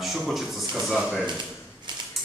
Що хочеться сказати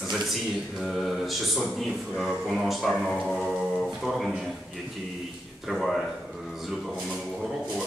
за ці е, 600 днів е, повномасштабного вторгнення, який триває е, з лютого минулого року.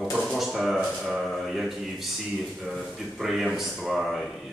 Укрпошта, е, як і всі е, підприємства, е,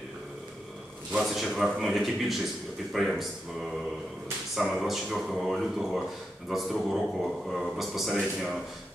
24, ну, як і більшість підприємств, е, саме 24 лютого 2022 року е, безпосередньо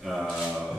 е,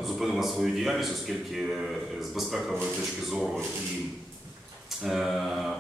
зупинила свою діяльність, оскільки е, з безпекової точки зору і е,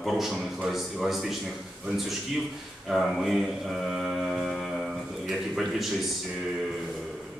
порушених логіс- логістичних ланцюжків е, ми, е, як і більшість е,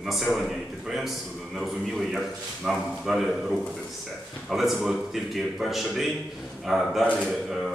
населення і підприємств, не розуміли, як нам далі рухатися. Але це був тільки перший день, а далі, е,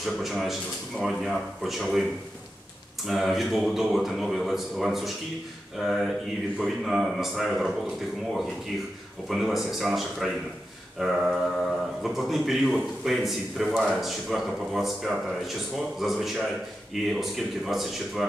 вже починаючи з наступного дня, почали е, відбудовувати нові ланцюжки е, і відповідно настраювати роботу в тих умовах, в яких опинилася вся наша країна. Виплатний період пенсій триває з 4 по 25 число зазвичай, і оскільки 24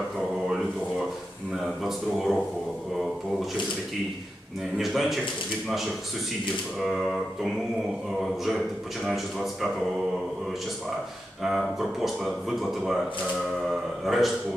лютого 2022 року е, получився такий е, ніжданчик від наших сусідів, е, тому вже починаючи з 25 числа Укрпошта виплатила рештку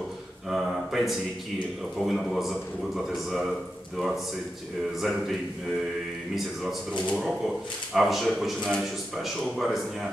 пенсій, які повинна була виплати за 20, е, за лютий е, місяць 22 року, а вже починаючи з 1 березня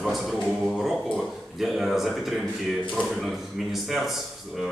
22 року е, за підтримки профільних міністерств, е,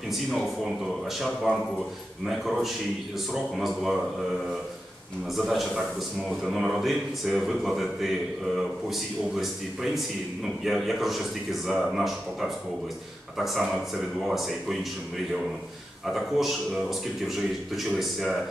пенсійного фонду, Ощадбанку в найкоротший срок у нас була е, задача, так би мовити, номер один це виплатити е, по всій області пенсії. Ну я, я кажу зараз тільки за нашу Полтавську область, а так само це відбувалося і по іншим регіонам. А також, е, оскільки вже точилися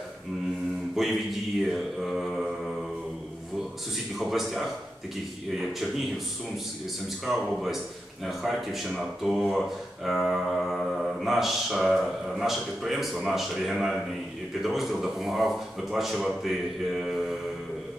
бойові дії е, в сусідніх областях, таких як Чернігів, Сум, Сумська область, е, Харківщина, то е, наше, наше підприємство, наш регіональний підрозділ допомагав виплачувати е,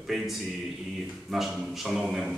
пенсії і нашим шановним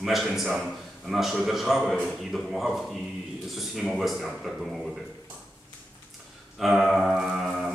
мешканцям нашої держави і допомагав і сусіднім областям, так би мовити. Е, е,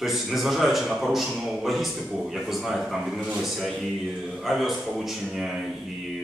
Тобто, незважаючи на порушену логістику, як ви знаєте, там відмінилися і авіасполучення, і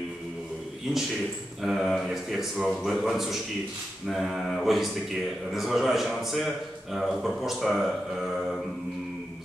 інші, е, як, сказав, ланцюжки е, логістики, незважаючи на це, е, Укрпошта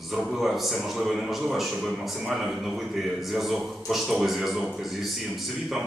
зробила все можливе і неможливе, щоб максимально відновити зв'язок, поштовий зв'язок зі всім світом.